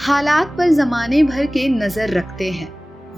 हालात पर जमाने भर के नज़र रखते हैं।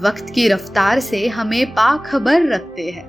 वक्त की रफ्तार से हमें बाखबर रखते हैं।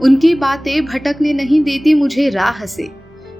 उनकी बातें भटकने नहीं देती मुझे राह से।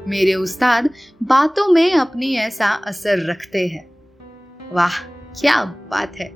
मेरे उस्ताद बातों में अपनी ऐसा असर रखते हैं। वाह, क्या बात है।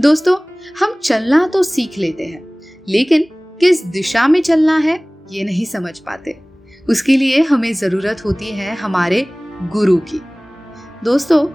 दोस्तों, हम चलना तो सीख लेते हैं, लेकिन किस दिशा में चलना है, ये नहीं समझ पाते। उसके लिए हमें ज़रूरत होती है हमारे गुरु की। दोस्तों,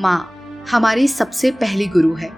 माँ हमारी सबसे पहली गुरु है।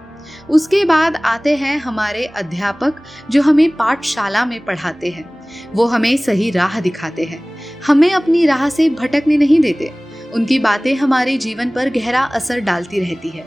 उसके बाद आते हैं हमारे अध्यापक जो हमें पाठशाला में पढ़ाते हैं। वो हमें सही राह दिखाते हैं। हमें अपनी राह से भटकने नहीं देते। उनकी बातें हमारे जीवन पर गहरा असर डालती रहती है।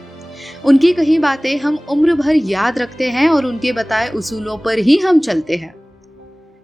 उनकी कही बातें हम उम्र भर याद रखते हैं और उनके बताए उसूलों पर ही हम चलते हैं।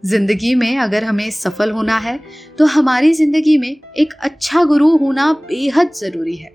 ज़िंदगी में अगर हमें सफल होना है तो हमारी ज़िंदगी में एक अच्छा गुरु होना बेहद ज़रूरी है।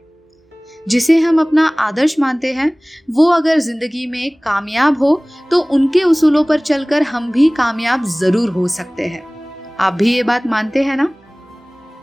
जिसे हम अपना आदर्श मानते हैं, वो अगर ज़िंदगी में कामयाब हो तो उनके उसूलों पर चलकर हम भी कामयाब ज़रूर हो सकते हैं। आप भी ये बात मानते हैं ना?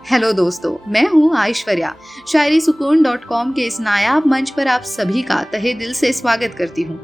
हेलो दोस्तों, मैं हूँ ऐश्वर्या। शायरी सुकून डॉट कॉम के इस नायाब मंच पर आप सभी का तहे दिल से स्वागत करती हूँ।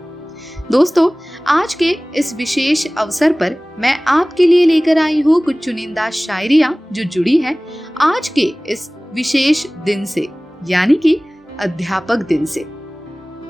दोस्तों, आज के इस विशेष अवसर पर मैं आपके लिए लेकर आई हूँ कुछ चुनिंदा शायरिया जो जुड़ी है आज के इस विशेष दिन से। यानी कि अध्यापक दिन से।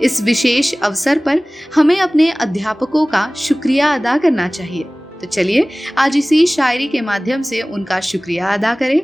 इस विशेष अवसर पर हमें अपने अध्यापकों का शुक्रिया अदा करना चाहिए। तो चलिए, आज इसी शायरी के माध्यम से उनका शुक्रिया अदा करें।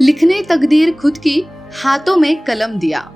लिखने तकदीर खुद की, हाथों में कलम दिया।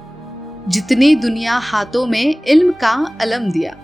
जितनी दुनिया हाथों में, इल्म का अलम दिया।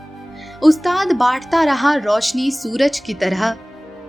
उस्ताद बांटता रहा रोशनी सूरज की तरह।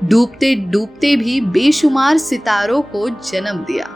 डूबते डूबते भी बेशुमार सितारों को जन्म दिया।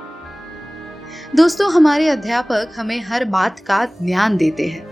दोस्तों, हमारे अध्यापक हमें हर बात का ध्यान देते हैं।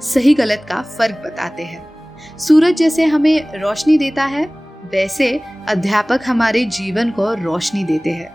सही गलत का फ़र्क बताते हैं। सूरज जैसे हमें रोशनी देता है, वैसे अध्यापक हमारे जीवन को रोशनी देते हैं।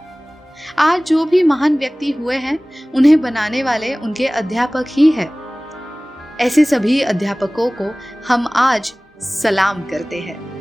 आज जो भी महान व्यक्ति हुए हैं, उन्हें बनाने वाले उनके अध्यापक ही है। ऐसे सभी अध्यापकों को हम आज सलाम करते हैं।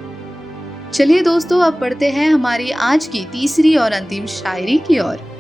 चलिए दोस्तों, अब पढ़ते हैं हमारी आज की तीसरी और अंतिम शायरी की ओर।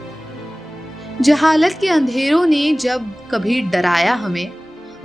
जहालत के अंधेरों ने जब कभी डराया हमें,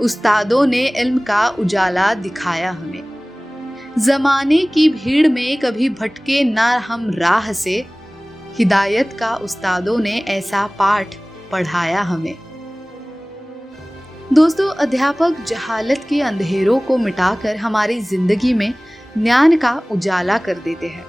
उस्तादों ने इल्म का उजाला दिखाया हमें। जमाने की भीड़ में कभी भटके ना हम राह से, हिदायत का उस्तादों ने ऐसा पाठ पढ़ाया हमें। दोस्तों, अध्यापक जहालत के अंधेरों को मिटाकर हमारी ज़िंदगी में ज्ञान का उजाला कर देते हैं।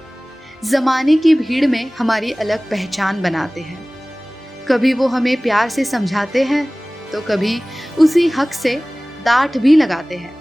जमाने की भीड़ में हमारी अलग पहचान बनाते हैं। कभी वो हमें प्यार से समझाते हैं तो कभी उसी हक से डांट भी लगाते हैं,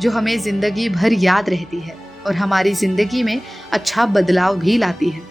जो हमें ज़िंदगी भर याद रहती है और हमारी ज़िंदगी में अच्छा बदलाव भी लाती है।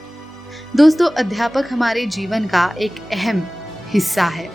दोस्तों, अध्यापक हमारे जीवन का एक अहम हिस्सा है।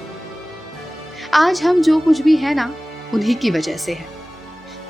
आज हम जो कुछ भी है ना, उन्हीं की वजह से है।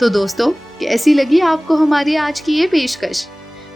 तो दोस्तों, कैसी लगी आपको हमारी आज की ये पेशकश?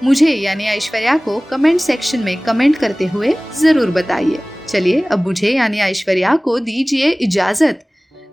मुझे यानी ऐश्वर्या को कमेंट सेक्शन में कमेंट करते हुए ज़रूर बताइए। चलिए, अब मुझे, यानी ऐश्वर्या को दीजिए इजाज़त।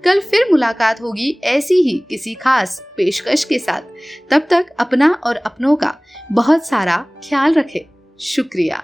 कल फिर मुलाकात होगी ऐसी ही किसी खास पेशकश के साथ। तब तक अपना और अपनों का बहुत सारा ख्याल रखें। शुक्रिया।